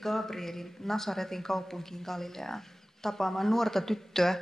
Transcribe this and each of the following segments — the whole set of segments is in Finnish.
Gabrielin Nasaretin kaupunkiin Galileaan tapaamaan nuorta tyttöä,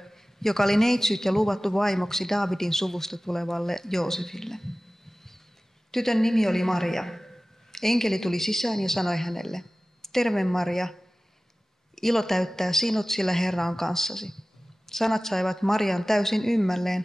joka oli neitsyt ja luvattu vaimoksi Daavidin suvusta tulevalle Joosefille. Tytön nimi oli Maria. Enkeli tuli sisään ja sanoi hänelle, Terve Maria, ilo täyttää sinut, sillä Herra on kanssasi. Sanat saivat Marian täysin ymmälleen,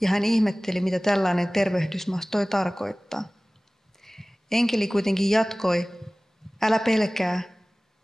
ja hän ihmetteli, mitä tällainen tervehdys mahtoi tarkoittaa. Enkeli kuitenkin jatkoi, älä pelkää,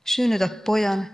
synnytät pojan.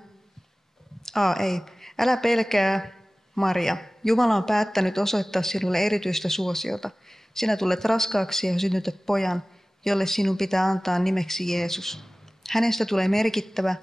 Aa, ei, älä pelkää, Maria. Jumala on päättänyt osoittaa sinulle erityistä suosiota. Sinä tulet raskaaksi ja synnytät pojan, jolle sinun pitää antaa nimeksi Jeesus. Hänestä tulee merkittävä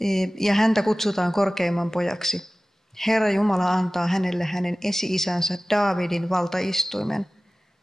e, ja häntä kutsutaan korkeimman pojaksi. Herra Jumala antaa hänelle hänen esi-isänsä Daavidin valtaistuimen.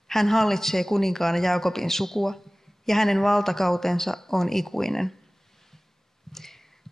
Hän hallitsee kuninkaana Jaakobin sukua ja hänen valtakautensa on ikuinen.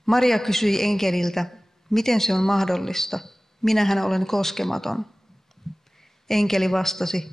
Maria kysyi enkeliltä, miten se on mahdollista. Minähän olen koskematon. Enkeli vastasi,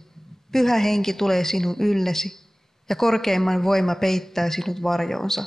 pyhä henki tulee sinun yllesi ja korkeimman voima peittää sinut varjoonsa.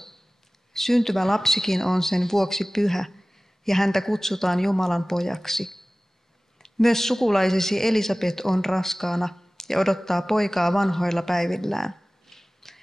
Syntyvä lapsikin on sen vuoksi pyhä ja häntä kutsutaan Jumalan pojaksi. Myös sukulaisesi Elisabet on raskaana ja odottaa poikaa vanhoilla päivillään.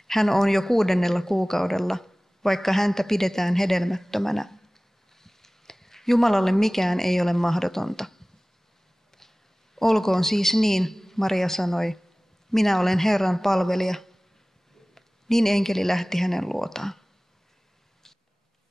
Hän on jo kuudennella kuukaudella, vaikka häntä pidetään hedelmättömänä. Jumalalle mikään ei ole mahdotonta. Olkoon siis niin, Maria sanoi, minä olen Herran palvelija. Niin enkeli lähti hänen luotaan.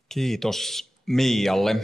Kiitos Mialle.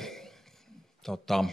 Tota,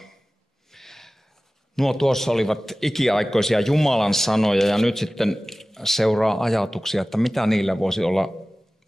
nuo tuossa olivat ikiaikoisia Jumalan sanoja ja nyt sitten seuraa ajatuksia, että mitä niillä voisi olla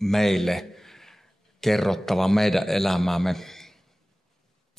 meille kerrottava meidän elämäämme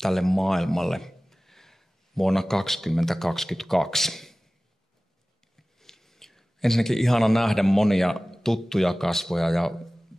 tälle maailmalle vuonna 2022. Ensinnäkin ihana nähdä monia tuttuja kasvoja ja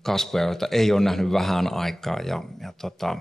kasvoja, joita ei ole nähnyt vähän aikaa. Ja, ja tota,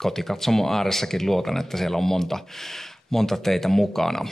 kotikatsomon ääressäkin luotan, että siellä on monta, monta teitä mukana.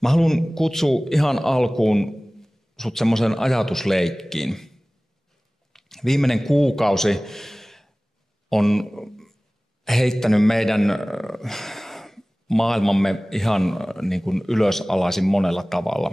Mä haluan kutsua ihan alkuun sut semmoisen ajatusleikkiin. Viimeinen kuukausi on heittänyt meidän maailmamme ihan niin kuin ylösalaisin monella tavalla.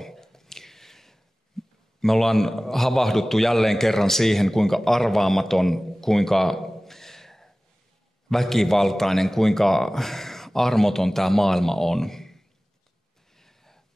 Me ollaan havahduttu jälleen kerran siihen, kuinka arvaamaton, kuinka väkivaltainen, kuinka armoton tämä maailma on.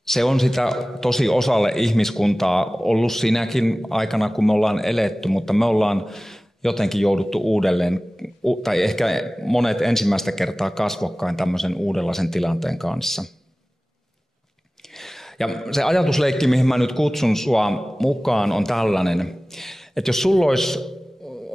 Se on sitä tosi osalle ihmiskuntaa ollut sinäkin aikana, kun me ollaan eletty, mutta me ollaan jotenkin jouduttu uudelleen, tai ehkä monet ensimmäistä kertaa kasvokkain tämmöisen uudenlaisen tilanteen kanssa. Ja se ajatusleikki, mihin mä nyt kutsun sua mukaan, on tällainen, että jos sulla olisi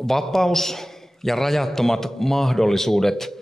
vapaus ja rajattomat mahdollisuudet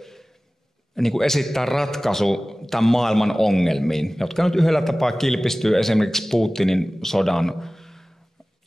niin kuin esittää ratkaisu tämän maailman ongelmiin, jotka nyt yhdellä tapaa kilpistyy esimerkiksi Putinin sodan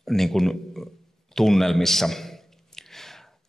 niin kuin tunnelmissa.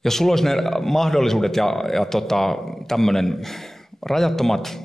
Jos sulla olisi ne mahdollisuudet ja, ja tota, tämmöinen rajattomat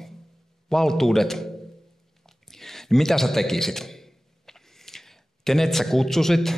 valtuudet, niin mitä sä tekisit? Kenet sä kutsusit?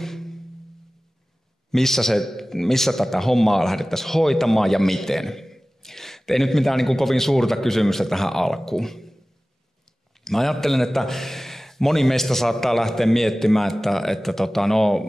Missä, se, missä tätä hommaa lähdettäisiin hoitamaan ja miten? Ei nyt mitään niin kuin kovin suurta kysymystä tähän alkuun. Mä ajattelen, että moni meistä saattaa lähteä miettimään, että, että tota, no,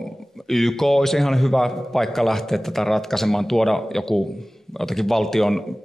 YK olisi ihan hyvä paikka lähteä tätä ratkaisemaan, tuoda joku jotakin valtion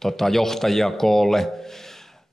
tota, johtajia koolle.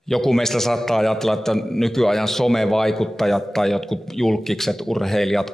Joku meistä saattaa ajatella, että nykyajan somevaikuttajat tai jotkut julkikset, urheilijat,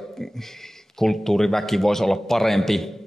kulttuuriväki voisi olla parempi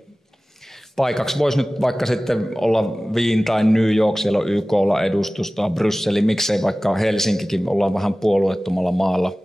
paikaksi voisi nyt vaikka sitten olla Viin tai New York, siellä on YKlla edustusta, Brysseli, miksei vaikka Helsinkikin, ollaan vähän puolueettomalla maalla.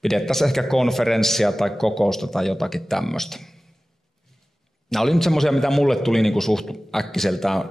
pidettäisiin ehkä konferenssia tai kokousta tai jotakin tämmöistä. Nämä oli nyt semmoisia, mitä mulle tuli niin kuin suht äkkiseltään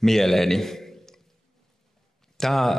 mieleeni. Tämä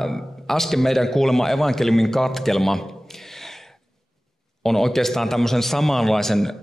äsken meidän kuulema evankeliumin katkelma on oikeastaan tämmöisen samanlaisen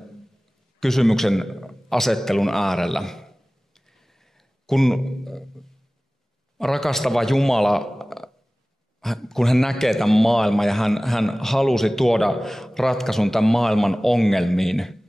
kysymyksen asettelun äärellä. Kun rakastava Jumala, kun hän näkee tämän maailman ja hän, hän halusi tuoda ratkaisun tämän maailman ongelmiin,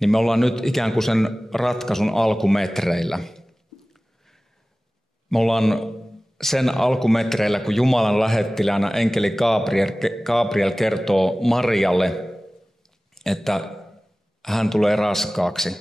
niin me ollaan nyt ikään kuin sen ratkaisun alkumetreillä. Me ollaan sen alkumetreillä, kun Jumalan lähettiläänä enkeli Gabriel, Gabriel kertoo Marialle, että hän tulee raskaaksi,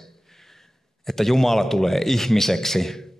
että Jumala tulee ihmiseksi,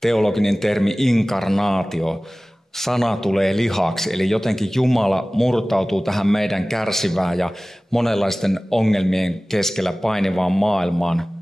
teologinen termi inkarnaatio, sana tulee lihaksi, eli jotenkin Jumala murtautuu tähän meidän kärsivään ja monenlaisten ongelmien keskellä painivaan maailmaan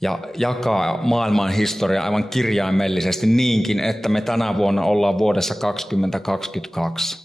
ja jakaa maailman historia aivan kirjaimellisesti niinkin, että me tänä vuonna ollaan vuodessa 2022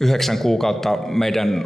yhdeksän kuukautta meidän,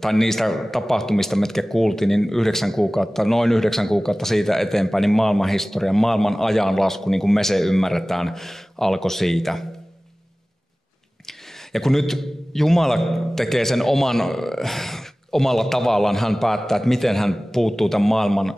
tai niistä tapahtumista, mitkä kuultiin, niin yhdeksän kuukautta, noin yhdeksän kuukautta siitä eteenpäin, niin maailman historia, maailman ajanlasku, niin kuin me se ymmärretään, alkoi siitä. Ja kun nyt Jumala tekee sen oman, omalla tavallaan, hän päättää, että miten hän puuttuu tämän maailman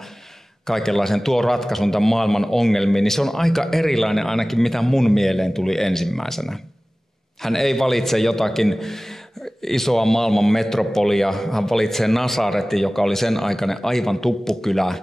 kaikenlaisen, tuo ratkaisun tämän maailman ongelmiin, niin se on aika erilainen ainakin, mitä mun mieleen tuli ensimmäisenä. Hän ei valitse jotakin isoa maailman metropolia, hän valitsee Nasaretin, joka oli sen aikainen aivan tuppukylä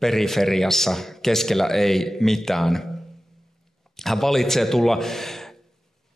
periferiassa, keskellä ei mitään. Hän valitsee tulla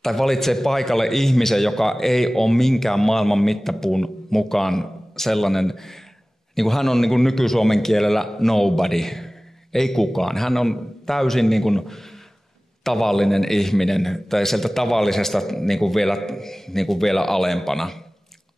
tai valitsee paikalle ihmisen, joka ei ole minkään maailman mittapuun mukaan sellainen, niin kuin hän on niin kuin nykysuomen kielellä nobody, ei kukaan. Hän on täysin niin kuin tavallinen ihminen tai sieltä tavallisesta niin kuin vielä, niin kuin vielä alempana.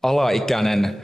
Alaikäinen,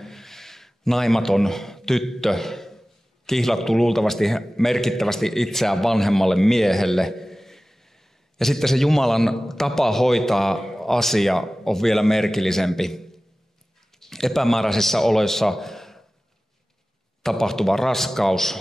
naimaton tyttö, kihlattu luultavasti merkittävästi itseään vanhemmalle miehelle. Ja sitten se Jumalan tapa hoitaa asia on vielä merkillisempi. Epämääräisissä oloissa tapahtuva raskaus,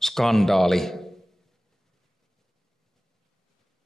skandaali,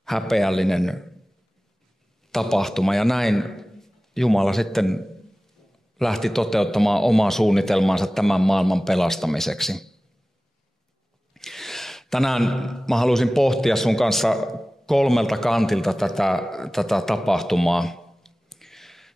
häpeällinen tapahtuma. Ja näin Jumala sitten lähti toteuttamaan omaa suunnitelmaansa tämän maailman pelastamiseksi. Tänään mä haluaisin pohtia sun kanssa kolmelta kantilta tätä, tätä tapahtumaa.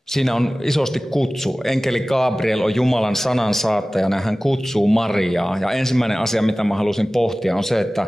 Siinä on isosti kutsu. Enkeli Gabriel on Jumalan sanan saattajana ja hän kutsuu Mariaa. Ja ensimmäinen asia, mitä mä halusin pohtia, on se, että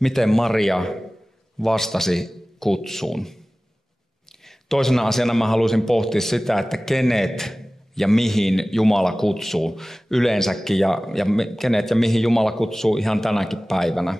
miten Maria vastasi kutsuun. Toisena asiana mä haluaisin pohtia sitä, että kenet ja mihin Jumala kutsuu yleensäkin ja, ja kenet ja mihin Jumala kutsuu ihan tänäkin päivänä.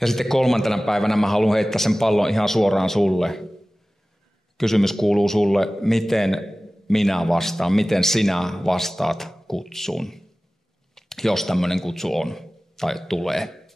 Ja sitten kolmantena päivänä mä haluan heittää sen pallon ihan suoraan sulle. Kysymys kuuluu sulle, miten minä vastaan, miten sinä vastaat kutsuun, jos tämmöinen kutsu on tai tulee.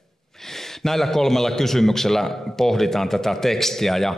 Näillä kolmella kysymyksellä pohditaan tätä tekstiä ja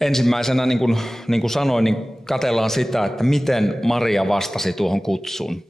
ensimmäisenä, niin kuin, niin kuin sanoin, niin katellaan sitä, että miten Maria vastasi tuohon kutsuun.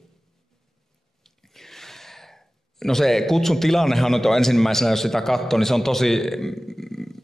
No se kutsun tilannehan on ensimmäisenä, jos sitä katsoo, niin se on tosi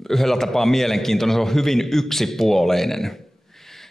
yhdellä tapaa mielenkiintoinen, se on hyvin yksipuoleinen.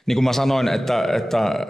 Niin kuin mä sanoin, että, että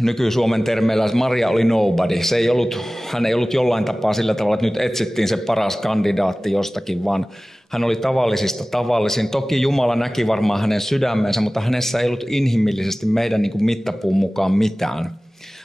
nyky-Suomen termeillä Maria oli nobody. Se ei ollut, hän ei ollut jollain tapaa sillä tavalla, että nyt etsittiin se paras kandidaatti jostakin, vaan hän oli tavallisista tavallisin. Toki Jumala näki varmaan hänen sydämensä, mutta hänessä ei ollut inhimillisesti meidän niin kuin mittapuun mukaan mitään.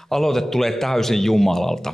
Aloite tulee täysin Jumalalta.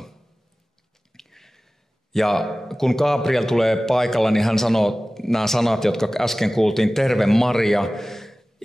Ja kun Gabriel tulee paikalla, niin hän sanoo nämä sanat, jotka äsken kuultiin. Terve Maria,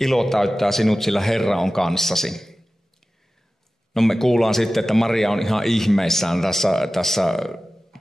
ilo täyttää sinut, sillä Herra on kanssasi. No me kuullaan sitten, että Maria on ihan ihmeissään tässä, tässä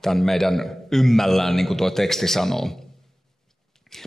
tämän meidän ymmällään, niin kuin tuo teksti sanoo.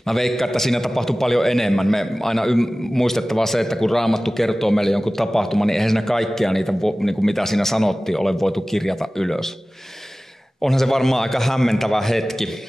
Mä veikkaan, että siinä tapahtuu paljon enemmän. Me aina ym- muistettava se, että kun Raamattu kertoo meille jonkun tapahtuma, niin eihän siinä kaikkia niitä, niin kuin mitä siinä sanottiin, ole voitu kirjata ylös. Onhan se varmaan aika hämmentävä hetki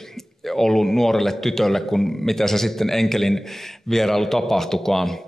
ollut nuorelle tytölle, kun mitä se sitten enkelin vierailu tapahtukaan.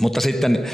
Mutta sitten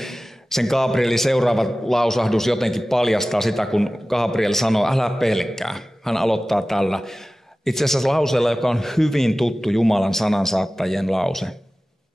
sen Gabrielin seuraava lausahdus jotenkin paljastaa sitä, kun Gabriel sanoo, älä pelkää. Hän aloittaa tällä. Itse asiassa lauseella, joka on hyvin tuttu Jumalan sanansaattajien lause.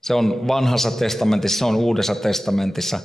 Se on vanhassa testamentissa, se on uudessa testamentissa.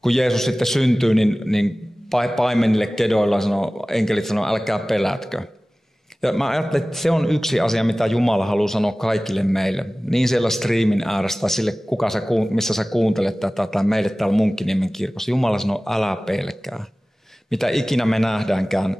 Kun Jeesus sitten syntyy, niin, niin paimenille kedoilla sanoo, enkelit sanoo, älkää pelätkö. Ja mä ajattelen, että se on yksi asia, mitä Jumala haluaa sanoa kaikille meille. Niin siellä striimin äärestä tai sille, kuka sä, missä sä kuuntelet tätä tai meille täällä Munkkiniemen kirkossa. Jumala sanoo, älä pelkää. Mitä ikinä me nähdäänkään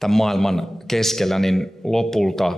tämän maailman keskellä, niin lopulta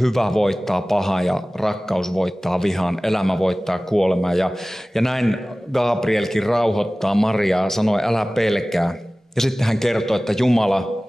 hyvä voittaa paha ja rakkaus voittaa vihan, elämä voittaa kuolemaa. Ja, ja näin Gabrielkin rauhoittaa Mariaa, sanoi älä pelkää. Ja sitten hän kertoo, että Jumala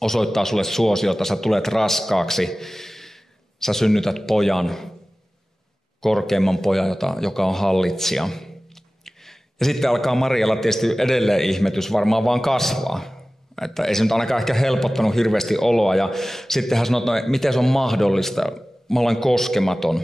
osoittaa sulle suosiota, sä tulet raskaaksi, sä synnytät pojan, korkeimman pojan, jota, joka on hallitsija. Ja sitten alkaa Marialla tietysti edelleen ihmetys varmaan vaan kasvaa. Että ei se nyt ainakaan ehkä helpottanut hirveästi oloa. Ja sitten hän sanoi, että no, miten se on mahdollista, mä olen koskematon.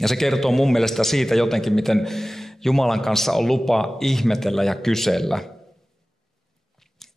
Ja se kertoo mun mielestä siitä jotenkin, miten Jumalan kanssa on lupa ihmetellä ja kysellä –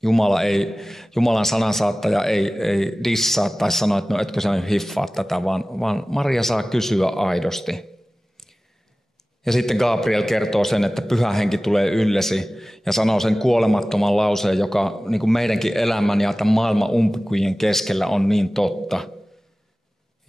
Jumala ei, Jumalan sanansaattaja ei, ei dissaa tai sano, että no etkö sä hiffaa tätä, vaan, vaan Maria saa kysyä aidosti. Ja sitten Gabriel kertoo sen, että pyhä henki tulee yllesi ja sanoo sen kuolemattoman lauseen, joka niin kuin meidänkin elämän ja tämän maailman umpikujen keskellä on niin totta.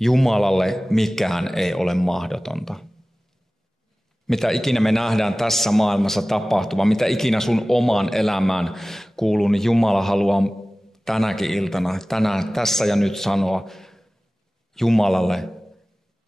Jumalalle mikään ei ole mahdotonta mitä ikinä me nähdään tässä maailmassa tapahtuva, mitä ikinä sun omaan elämään kuuluu, niin Jumala haluaa tänäkin iltana, tänään, tässä ja nyt sanoa Jumalalle,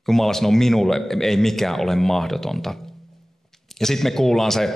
Jumala sanoo minulle, ei mikään ole mahdotonta. Ja sitten me kuullaan se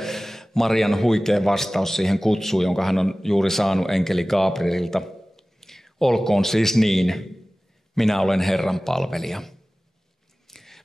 Marian huikea vastaus siihen kutsuun, jonka hän on juuri saanut enkeli Gabrielilta. Olkoon siis niin, minä olen Herran palvelija.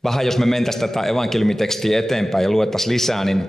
Vähän jos me mentäisiin tätä evankeliumitekstiä eteenpäin ja luettaisiin lisää, niin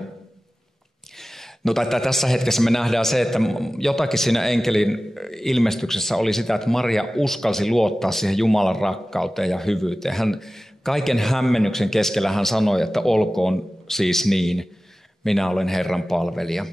No tai tässä hetkessä me nähdään se, että jotakin siinä enkelin ilmestyksessä oli sitä, että Maria uskalsi luottaa siihen Jumalan rakkauteen ja hyvyyteen. Hän kaiken hämmennyksen keskellä hän sanoi, että olkoon siis niin, minä olen Herran palvelija.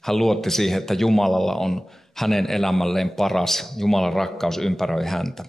Hän luotti siihen, että Jumalalla on hänen elämälleen paras, Jumalan rakkaus ympäröi häntä.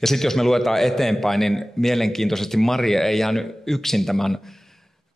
Ja sitten jos me luetaan eteenpäin, niin mielenkiintoisesti Maria ei jäänyt yksin tämän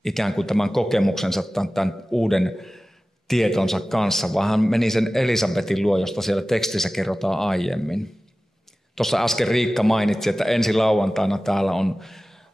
ikään kuin tämän kokemuksensa, tämän, tämän uuden tietonsa kanssa, vaan hän meni sen Elisabetin luo, josta siellä tekstissä kerrotaan aiemmin. Tuossa äsken Riikka mainitsi, että ensi lauantaina täällä on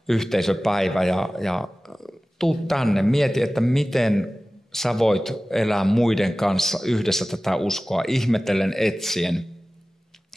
yhteisöpäivä ja, ja tuu tänne, mieti, että miten sä voit elää muiden kanssa yhdessä tätä uskoa, ihmetellen etsien –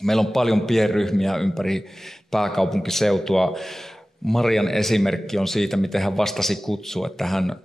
Meillä on paljon pienryhmiä ympäri pääkaupunkiseutua. Marian esimerkki on siitä, miten hän vastasi kutsua, että hän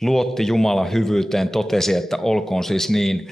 luotti Jumalan hyvyyteen, totesi, että olkoon siis niin,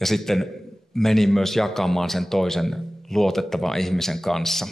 ja sitten meni myös jakamaan sen toisen luotettavan ihmisen kanssa.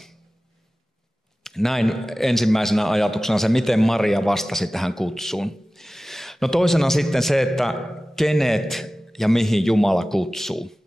Näin ensimmäisenä ajatuksena se, miten Maria vastasi tähän kutsuun. No toisena sitten se, että kenet ja mihin Jumala kutsuu.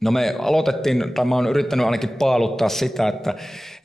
No me aloitettiin, tai mä oon yrittänyt ainakin paaluttaa sitä, että,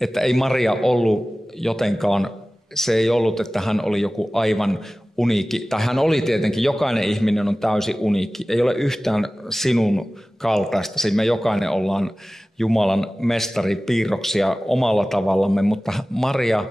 että ei Maria ollut jotenkaan, se ei ollut, että hän oli joku aivan uniikki, tai hän oli tietenkin, jokainen ihminen on täysin uniikki. Ei ole yhtään sinun kaltaista, me jokainen ollaan Jumalan mestaripiirroksia omalla tavallamme, mutta Maria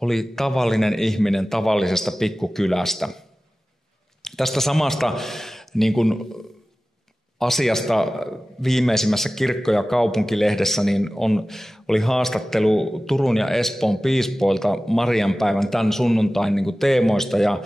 oli tavallinen ihminen tavallisesta pikkukylästä. Tästä samasta niin kuin asiasta viimeisimmässä kirkko- ja kaupunkilehdessä niin on, oli haastattelu Turun ja Espoon piispoilta Marian päivän tämän sunnuntain niin teemoista ja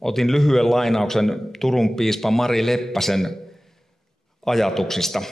otin lyhyen lainauksen Turun piispa Mari Leppäsen ajatuksista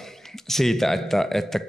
siitä, että, että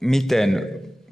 miten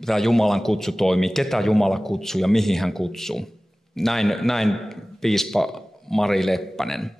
tämä Jumalan kutsu toimii, ketä Jumala kutsuu ja mihin hän kutsuu. Näin, näin piispa Mari Leppänen.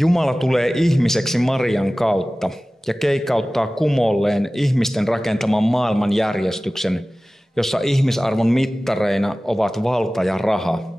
Jumala tulee ihmiseksi Marian kautta ja keikauttaa kumolleen ihmisten rakentaman maailman järjestyksen, jossa ihmisarvon mittareina ovat valta ja raha.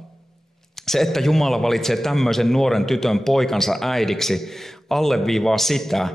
Se, että Jumala valitsee tämmöisen nuoren tytön poikansa äidiksi, alleviivaa sitä,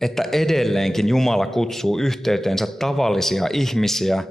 että edelleenkin Jumala kutsuu yhteyteensä tavallisia ihmisiä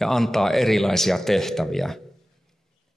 ja antaa erilaisia tehtäviä.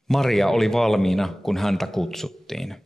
Maria oli valmiina, kun häntä kutsuttiin.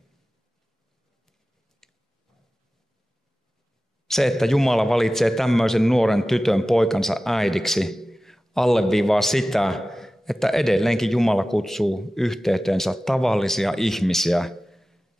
Se, että Jumala valitsee tämmöisen nuoren tytön poikansa äidiksi, alleviivaa sitä, että edelleenkin Jumala kutsuu yhteyteensä tavallisia ihmisiä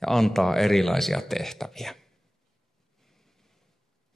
ja antaa erilaisia tehtäviä.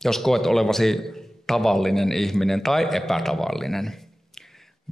Jos koet olevasi tavallinen ihminen tai epätavallinen.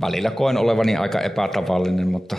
Välillä koen olevani aika epätavallinen, mutta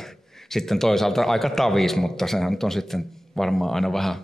sitten toisaalta aika tavis, mutta sehän on sitten varmaan aina vähän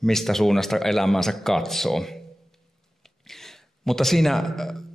mistä suunnasta elämänsä katsoo. Mutta siinä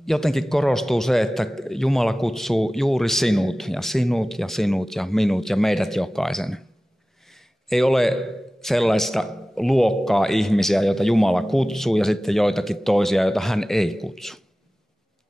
jotenkin korostuu se, että Jumala kutsuu juuri sinut ja sinut ja sinut ja minut ja meidät jokaisen. Ei ole sellaista luokkaa ihmisiä, joita Jumala kutsuu ja sitten joitakin toisia, joita hän ei kutsu.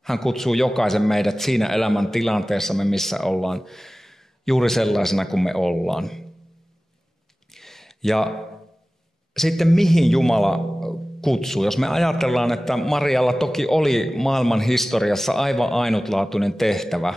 Hän kutsuu jokaisen meidät siinä elämän tilanteessamme, missä ollaan, juuri sellaisena kuin me ollaan. Ja sitten mihin Jumala kutsuu? Jos me ajatellaan, että Marialla toki oli maailman historiassa aivan ainutlaatuinen tehtävä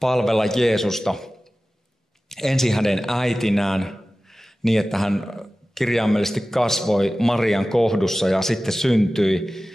palvella Jeesusta ensin hänen äitinään niin, että hän kirjaimellisesti kasvoi Marian kohdussa ja sitten syntyi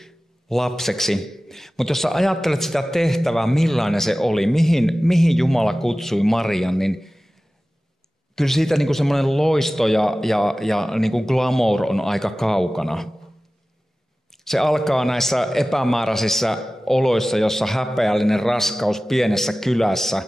lapseksi. Mutta jos sä ajattelet sitä tehtävää, millainen se oli, mihin, mihin Jumala kutsui Marian, niin kyllä siitä niin semmoinen loisto ja, ja, ja niin kuin glamour on aika kaukana. Se alkaa näissä epämääräisissä oloissa, jossa häpeällinen raskaus pienessä kylässä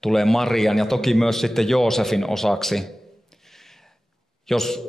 tulee Marian ja toki myös sitten Joosefin osaksi. Jos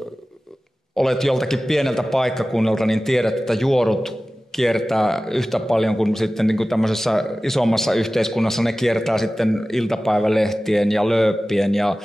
olet joltakin pieneltä paikkakunnalta, niin tiedät, että juorut kiertää yhtä paljon kuin sitten niin kuin tämmöisessä isommassa yhteiskunnassa. Ne kiertää sitten iltapäivälehtien ja lööppien ja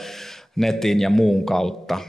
netin ja muun kautta.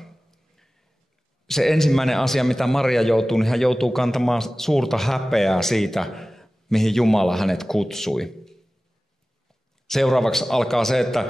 Se ensimmäinen asia, mitä Maria joutuu, niin hän joutuu kantamaan suurta häpeää siitä, mihin Jumala hänet kutsui. Seuraavaksi alkaa se, että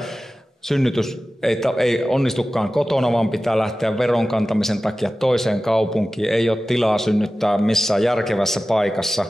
synnytys ei, ei onnistukaan kotona, vaan pitää lähteä veron kantamisen takia toiseen kaupunkiin. Ei ole tilaa synnyttää missään järkevässä paikassa.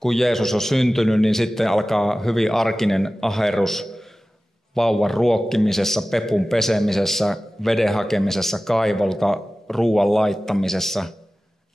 Kun Jeesus on syntynyt, niin sitten alkaa hyvin arkinen aherus vauvan ruokkimisessa, pepun pesemisessä, veden hakemisessa kaivolta, ruoan laittamisessa.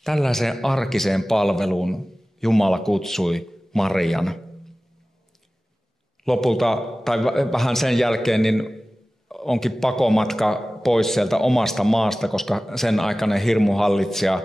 Tällaiseen arkiseen palveluun Jumala kutsui Marian lopulta, tai vähän sen jälkeen, niin onkin pakomatka pois sieltä omasta maasta, koska sen aikainen hirmuhallitsija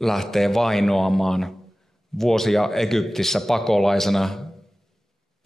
lähtee vainoamaan vuosia Egyptissä pakolaisena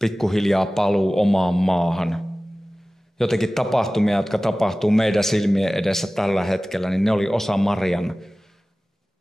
pikkuhiljaa paluu omaan maahan. Jotenkin tapahtumia, jotka tapahtuu meidän silmien edessä tällä hetkellä, niin ne oli osa Marian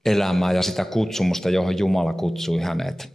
elämää ja sitä kutsumusta, johon Jumala kutsui hänet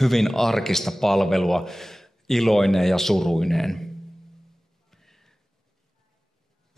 hyvin arkista palvelua iloineen ja suruineen.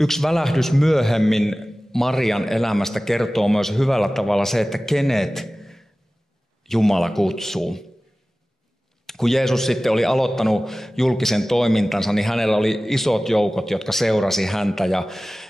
Yksi välähdys myöhemmin Marian elämästä kertoo myös hyvällä tavalla se, että kenet Jumala kutsuu. Kun Jeesus sitten oli aloittanut julkisen toimintansa, niin hänellä oli isot joukot, jotka seurasi häntä. Ja,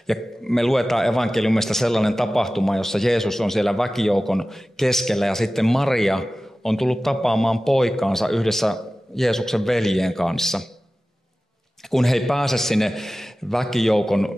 ja me luetaan evankeliumista sellainen tapahtuma, jossa Jeesus on siellä väkijoukon keskellä ja sitten Maria – on tullut tapaamaan poikaansa yhdessä Jeesuksen veljien kanssa. Kun he ei pääse sinne väkijoukon,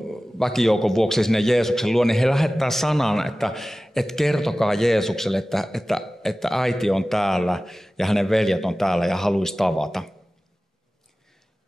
väkijoukon vuoksi sinne Jeesuksen luo, niin he lähettää sanan, että, että kertokaa Jeesukselle, että, että, että äiti on täällä ja hänen veljet on täällä ja haluaisi tavata.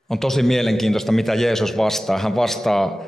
On tosi mielenkiintoista, mitä Jeesus vastaa. Hän vastaa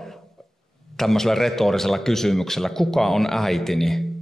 tämmöisellä retorisella kysymyksellä, kuka on äitini?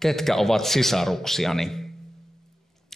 Ketkä ovat sisaruksiani?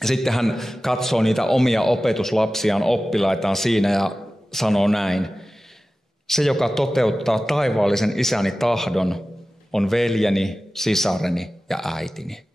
Ja sitten hän katsoo niitä omia opetuslapsiaan, oppilaitaan siinä ja sanoo näin. Se, joka toteuttaa taivaallisen isäni tahdon, on veljeni, sisareni ja äitini.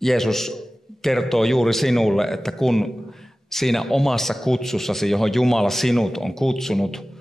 Jeesus kertoo juuri sinulle, että kun siinä omassa kutsussasi, johon Jumala sinut on kutsunut,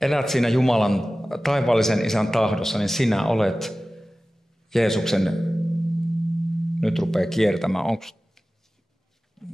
elät siinä Jumalan taivaallisen isän tahdossa, niin sinä olet Jeesuksen nyt rupeaa kiertämään. Onko...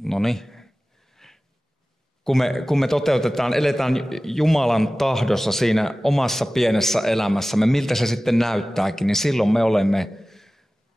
No niin. Kun me, kun me toteutetaan, eletään Jumalan tahdossa siinä omassa pienessä elämässämme, miltä se sitten näyttääkin, niin silloin me olemme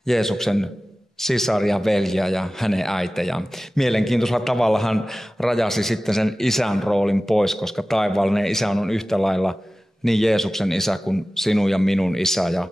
Jeesuksen sisaria, veljiä ja hänen äitejään. Mielenkiintoisella tavalla hän rajasi sitten sen isän roolin pois, koska taivaallinen isä on yhtä lailla niin Jeesuksen isä kuin sinun ja minun isä. Ja,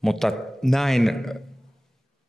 mutta näin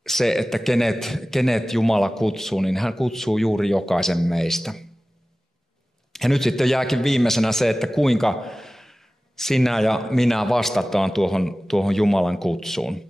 se, että kenet, kenet Jumala kutsuu, niin hän kutsuu juuri jokaisen meistä. Ja nyt sitten jääkin viimeisenä se, että kuinka sinä ja minä vastataan tuohon, tuohon Jumalan kutsuun.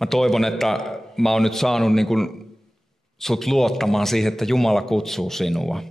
Mä toivon, että mä oon nyt saanut niin kuin sut luottamaan siihen, että Jumala kutsuu sinua.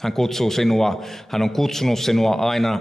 Hän kutsuu sinua, hän on kutsunut sinua aina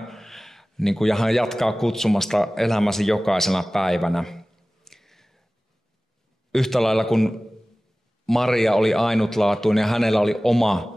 niin kuin, ja hän jatkaa kutsumasta elämäsi jokaisena päivänä. Yhtä lailla kuin Maria oli ainutlaatuinen ja hänellä oli oma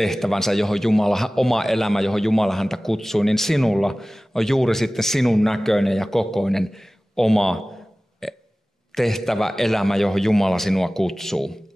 tehtävänsä, johon Jumala, oma elämä, johon Jumala häntä kutsui, niin sinulla on juuri sitten sinun näköinen ja kokoinen oma tehtävä elämä, johon Jumala sinua kutsuu.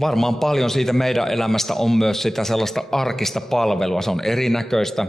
Varmaan paljon siitä meidän elämästä on myös sitä sellaista arkista palvelua. Se on erinäköistä,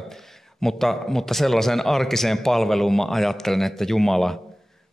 mutta, mutta sellaiseen arkiseen palveluun mä ajattelen, että Jumala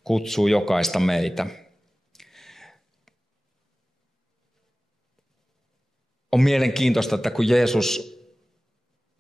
kutsuu jokaista meitä. On mielenkiintoista, että kun Jeesus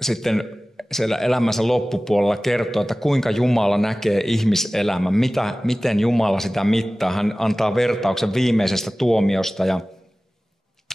sitten siellä elämänsä loppupuolella kertoo, että kuinka Jumala näkee ihmiselämän, mitä, miten Jumala sitä mittaa. Hän antaa vertauksen viimeisestä tuomiosta ja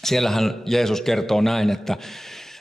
siellähän Jeesus kertoo näin, että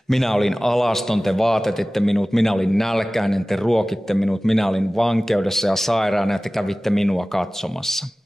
minä olin alaston, te vaatetitte minut, minä olin nälkäinen, te ruokitte minut, minä olin vankeudessa ja sairaana ja te kävitte minua katsomassa.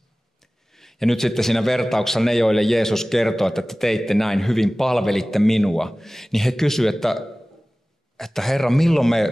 Ja nyt sitten siinä vertauksessa ne, joille Jeesus kertoo, että te teitte näin hyvin, palvelitte minua, niin he kysyvät, että, että Herra, milloin me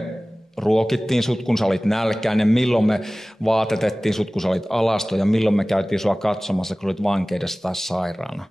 ruokittiin sut, kun sä olit nälkäinen, milloin me vaatetettiin sut, kun sä olit alasto, ja milloin me käytiin sua katsomassa, kun olit vankeudessa tai sairaana.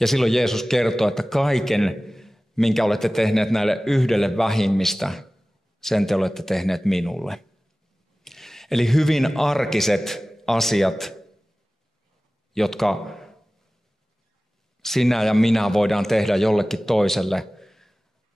Ja silloin Jeesus kertoo, että kaiken, minkä olette tehneet näille yhdelle vähimmistä, sen te olette tehneet minulle. Eli hyvin arkiset asiat, jotka sinä ja minä voidaan tehdä jollekin toiselle,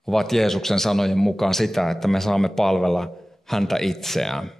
ovat Jeesuksen sanojen mukaan sitä, että me saamme palvella häntä itseään.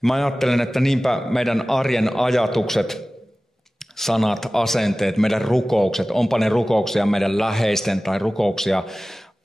Mä ajattelen, että niinpä meidän arjen ajatukset sanat, asenteet, meidän rukoukset, onpa ne rukouksia meidän läheisten tai rukouksia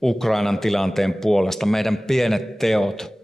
Ukrainan tilanteen puolesta, meidän pienet teot,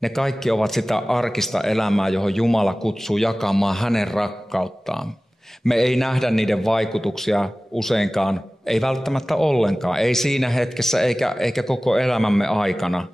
ne kaikki ovat sitä arkista elämää, johon Jumala kutsuu jakamaan hänen rakkauttaan. Me ei nähdä niiden vaikutuksia useinkaan, ei välttämättä ollenkaan, ei siinä hetkessä eikä, eikä koko elämämme aikana.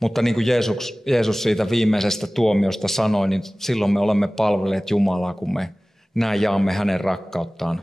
Mutta niin kuin Jeesus, Jeesus siitä viimeisestä tuomiosta sanoi, niin silloin me olemme palvelleet Jumalaa, kun me näin jaamme hänen rakkauttaan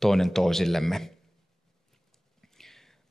toinen toisillemme.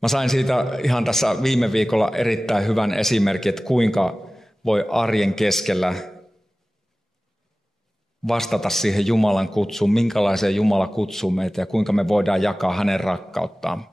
Mä sain siitä ihan tässä viime viikolla erittäin hyvän esimerkin, että kuinka voi arjen keskellä vastata siihen Jumalan kutsuun, minkälaiseen Jumala kutsuu meitä ja kuinka me voidaan jakaa hänen rakkauttaan.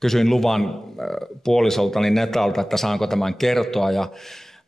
Kysyin luvan äh, puolisoltani Netalta, että saanko tämän kertoa ja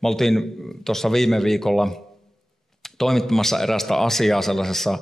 me oltiin tuossa viime viikolla toimittamassa erästä asiaa sellaisessa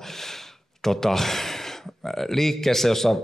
tota, liikkeessä, jossa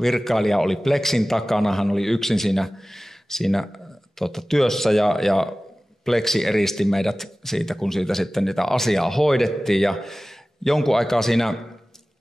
virkailija oli Plexin takana, hän oli yksin siinä, siinä tota, työssä ja, ja Plexi eristi meidät siitä, kun siitä sitten niitä asiaa hoidettiin ja jonkun aikaa siinä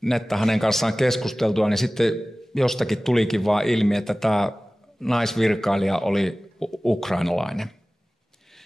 Netta hänen kanssaan keskusteltua, niin sitten jostakin tulikin vaan ilmi, että tämä naisvirkailija oli ukrainalainen.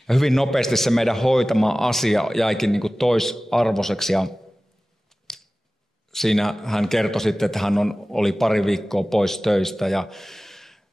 Ja hyvin nopeasti se meidän hoitama asia jäikin niin kuin toisarvoiseksi ja siinä hän kertoi sitten, että hän on, oli pari viikkoa pois töistä ja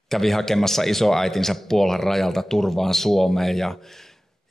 kävi hakemassa isoäitinsä Puolan rajalta turvaan Suomeen ja,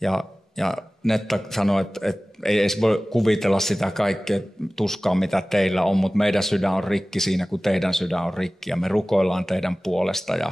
ja, ja Netta sanoi, että, että ei edes voi kuvitella sitä kaikkea tuskaa, mitä teillä on, mutta meidän sydän on rikki siinä, kun teidän sydän on rikki ja me rukoillaan teidän puolesta. Ja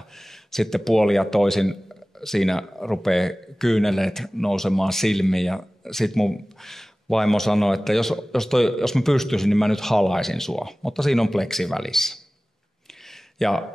sitten puolia toisin siinä rupeaa kyyneleet nousemaan silmiin ja sitten mun vaimo sanoi, että jos, jos, toi, jos mä pystyisin, niin mä nyt halaisin sua, mutta siinä on pleksi välissä. Ja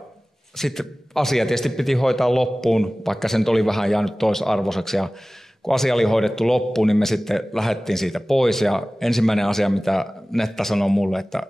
sitten asia tietysti piti hoitaa loppuun, vaikka sen oli vähän jäänyt toisarvoiseksi ja kun asia oli hoidettu loppuun, niin me sitten lähdettiin siitä pois ja ensimmäinen asia, mitä Netta sanoi mulle, että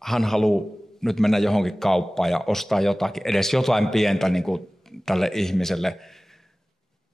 hän haluaa nyt mennä johonkin kauppaan ja ostaa jotakin, edes jotain pientä niin kuin tälle ihmiselle –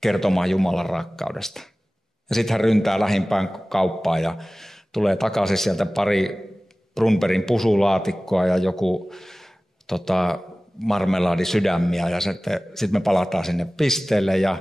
kertomaan Jumalan rakkaudesta. Ja sitten hän ryntää lähimpään kauppaan ja tulee takaisin sieltä pari Brunbergin pusulaatikkoa ja joku tota, marmelaadisydämiä ja sitten sit me palataan sinne pisteelle ja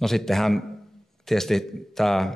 no sitten hän tietysti tämä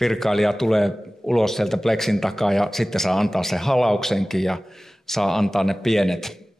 virkailija tulee ulos sieltä pleksin takaa ja sitten saa antaa sen halauksenkin ja saa antaa ne pienet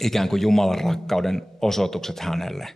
ikään kuin Jumalan rakkauden osoitukset hänelle.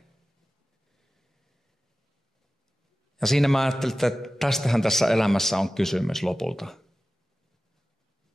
Ja siinä mä ajattelin, että tästähän tässä elämässä on kysymys lopulta.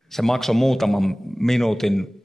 Se maksoi muutaman minuutin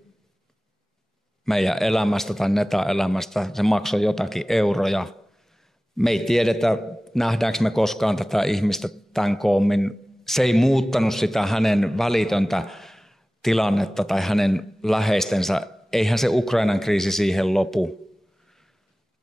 meidän elämästä tai neta-elämästä. Se maksoi jotakin euroja. Me ei tiedetä, nähdäänkö me koskaan tätä ihmistä tämän koommin. Se ei muuttanut sitä hänen välitöntä tilannetta tai hänen läheistensä. Eihän se Ukrainan kriisi siihen lopu.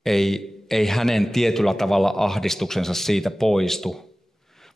Ei, ei hänen tietyllä tavalla ahdistuksensa siitä poistu.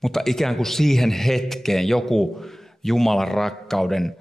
Mutta ikään kuin siihen hetkeen joku Jumalan rakkauden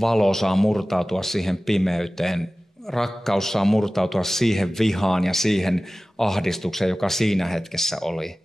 valo saa murtautua siihen pimeyteen. Rakkaus saa murtautua siihen vihaan ja siihen ahdistukseen, joka siinä hetkessä oli.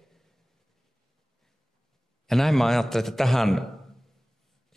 Ja näin mä ajattelen, että tähän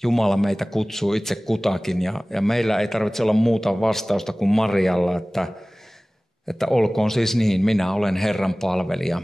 Jumala meitä kutsuu itse kutakin ja, ja meillä ei tarvitse olla muuta vastausta kuin Marialla, että, että olkoon siis niin, minä olen Herran palvelija.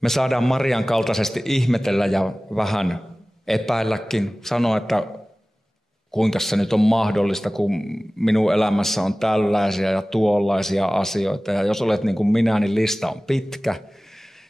Me saadaan Marian kaltaisesti ihmetellä ja vähän epäilläkin, sanoa, että kuinka se nyt on mahdollista, kun minun elämässä on tällaisia ja tuollaisia asioita. Ja jos olet niin kuin minä, niin lista on pitkä.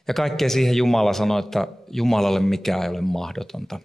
Ja kaikkea siihen Jumala sanoi, että Jumalalle mikään ei ole mahdotonta.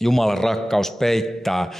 Jumalan rakkaus peittää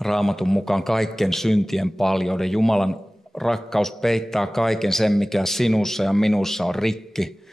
raamatun mukaan kaiken syntien paljouden. Jumalan rakkaus peittää kaiken sen, mikä sinussa ja minussa on rikki.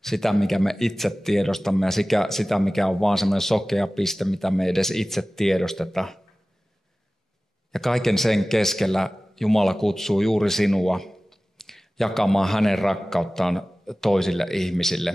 Sitä, mikä me itse tiedostamme ja sitä, mikä on vaan semmoinen sokea piste, mitä me edes itse tiedostetaan. Ja kaiken sen keskellä Jumala kutsuu juuri sinua jakamaan hänen rakkauttaan toisille ihmisille.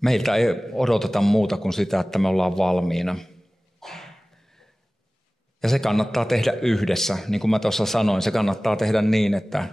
Meiltä ei odoteta muuta kuin sitä, että me ollaan valmiina. Ja se kannattaa tehdä yhdessä. Niin kuin mä tuossa sanoin, se kannattaa tehdä niin, että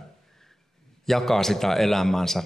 jakaa sitä elämäänsä.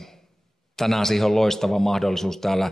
Tänään siihen on loistava mahdollisuus täällä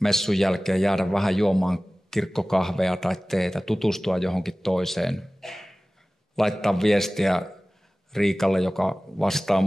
messun jälkeen jäädä vähän juomaan kirkkokahveja tai teetä, tutustua johonkin toiseen, laittaa viestiä Riikalle, joka vastaa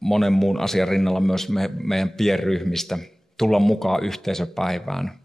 monen muun asian rinnalla myös me, meidän pienryhmistä, tulla mukaan yhteisöpäivään,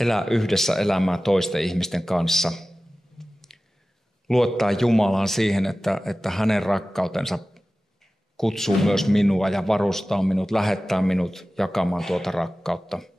elää yhdessä elämää toisten ihmisten kanssa, luottaa Jumalaan siihen, että, että hänen rakkautensa kutsuu myös minua ja varustaa minut, lähettää minut jakamaan tuota rakkautta –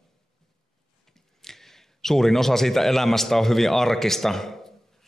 Suurin osa siitä elämästä on hyvin arkista,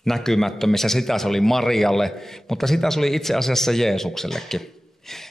näkymättömissä. Sitä se oli Marialle, mutta sitä se oli itse asiassa Jeesuksellekin.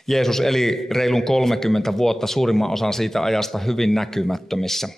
Jeesus eli reilun 30 vuotta suurimman osan siitä ajasta hyvin näkymättömissä.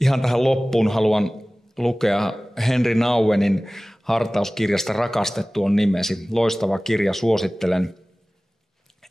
Ihan tähän loppuun haluan lukea Henri Nauenin hartauskirjasta Rakastettu on nimesi. Loistava kirja, suosittelen.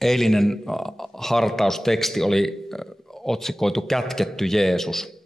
Eilinen äh, hartausteksti oli äh, otsikoitu Kätketty Jeesus.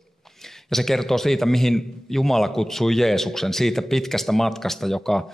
Ja se kertoo siitä, mihin Jumala kutsui Jeesuksen, siitä pitkästä matkasta, joka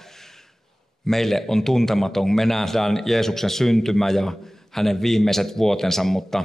meille on tuntematon. Me nähdään Jeesuksen syntymä ja hänen viimeiset vuotensa, mutta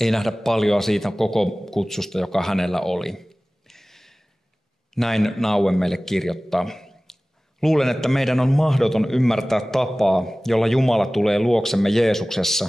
ei nähdä paljon siitä koko kutsusta, joka hänellä oli. Näin Naue meille kirjoittaa. Luulen, että meidän on mahdoton ymmärtää tapaa, jolla Jumala tulee luoksemme Jeesuksessa,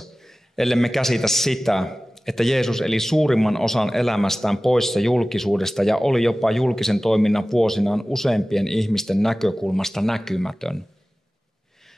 ellemme käsitä sitä, että Jeesus eli suurimman osan elämästään poissa julkisuudesta ja oli jopa julkisen toiminnan vuosinaan useimpien ihmisten näkökulmasta näkymätön.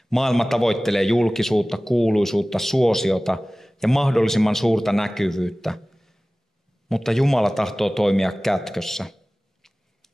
Maailma tavoittelee julkisuutta, kuuluisuutta, suosiota ja mahdollisimman suurta näkyvyyttä, mutta Jumala tahtoo toimia kätkössä.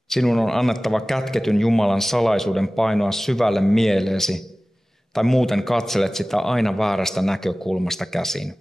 Sinun on annettava kätketyn Jumalan salaisuuden painoa syvälle mieleesi, tai muuten katselet sitä aina väärästä näkökulmasta käsin.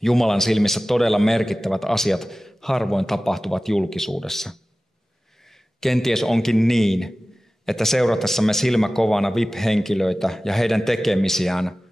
Jumalan silmissä todella merkittävät asiat harvoin tapahtuvat julkisuudessa. Kenties onkin niin, että seuratessamme silmäkovana VIP-henkilöitä ja heidän tekemisiään,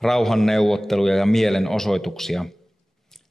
rauhanneuvotteluja ja mielenosoituksia,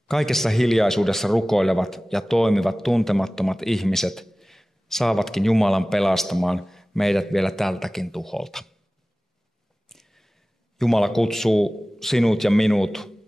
kaikessa hiljaisuudessa rukoilevat ja toimivat tuntemattomat ihmiset saavatkin Jumalan pelastamaan meidät vielä tältäkin tuholta. Jumala kutsuu sinut ja minut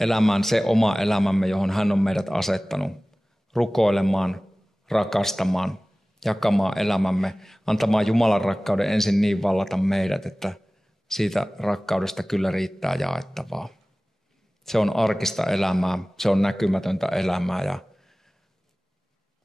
elämään se oma elämämme, johon hän on meidät asettanut, rukoilemaan, rakastamaan, jakamaan elämämme, antamaan Jumalan rakkauden ensin niin vallata meidät, että siitä rakkaudesta kyllä riittää jaettavaa. Se on arkista elämää, se on näkymätöntä elämää ja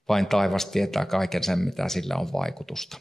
vain taivas tietää kaiken sen, mitä sillä on vaikutusta.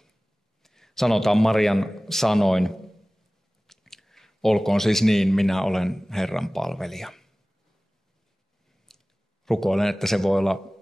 Sanotaan Marian sanoin, olkoon siis niin, minä olen Herran palvelija. Rukoilen, että se voi olla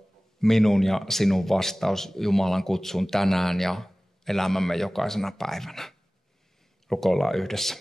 minun ja sinun vastaus Jumalan kutsuun tänään ja elämämme jokaisena päivänä. Rukoillaan yhdessä.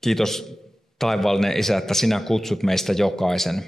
Kiitos taivaallinen Isä, että sinä kutsut meistä jokaisen.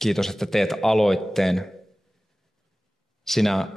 Kiitos, että teet aloitteen. Sinä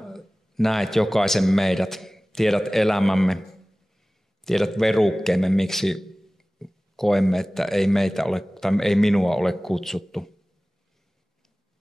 näet jokaisen meidät, tiedät elämämme, tiedät verukkeemme, miksi koemme, että ei meitä ole, tai ei minua ole kutsuttu.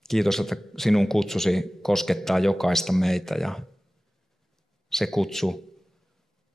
Kiitos, että sinun kutsusi koskettaa jokaista meitä ja se kutsu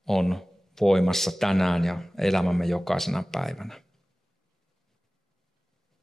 on voimassa tänään ja elämämme jokaisena päivänä.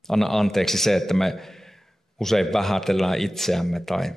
Anna anteeksi se, että me usein vähätellään itseämme tai,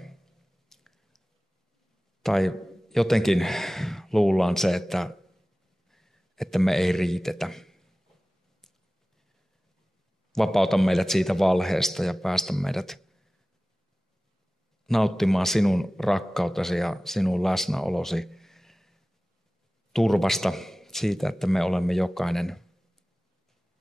tai jotenkin luullaan se, että, että me ei riitetä. Vapauta meidät siitä valheesta ja päästä meidät nauttimaan sinun rakkautesi ja sinun läsnäolosi turvasta siitä, että me olemme jokainen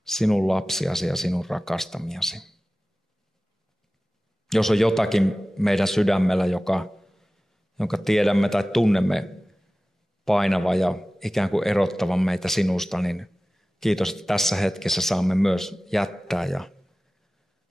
sinun lapsiasi ja sinun rakastamiasi. Jos on jotakin meidän sydämellä, joka, jonka tiedämme tai tunnemme painava ja ikään kuin erottavan meitä sinusta, niin kiitos, että tässä hetkessä saamme myös jättää ja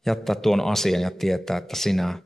jättää tuon asian ja tietää, että sinä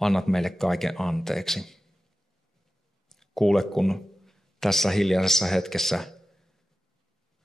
annat meille kaiken anteeksi. Kuule, kun tässä hiljaisessa hetkessä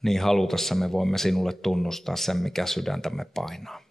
niin halutessa me voimme sinulle tunnustaa sen, mikä sydäntämme painaa.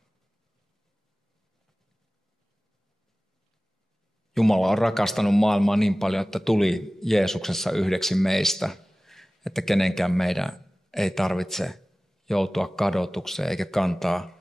Jumala on rakastanut maailmaa niin paljon, että tuli Jeesuksessa yhdeksi meistä, että kenenkään meidän ei tarvitse joutua kadotukseen eikä kantaa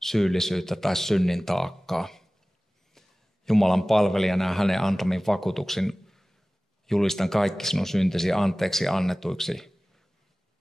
syyllisyyttä tai synnin taakkaa. Jumalan palvelijana ja hänen antamin vakuutuksin julistan kaikki sinun syntesi anteeksi annetuiksi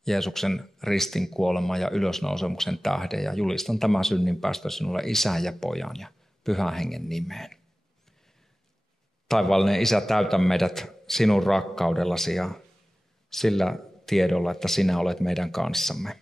Jeesuksen ristin kuolema ja ylösnousemuksen tähden ja julistan tämän synnin päästö sinulle isän ja pojan ja pyhän hengen nimeen. Taivallinen Isä, täytä meidät sinun rakkaudellasi ja sillä tiedolla, että sinä olet meidän kanssamme.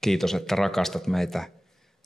Kiitos, että rakastat meitä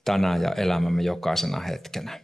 tänään ja elämämme jokaisena hetkenä.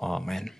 Amen.